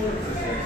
shorts.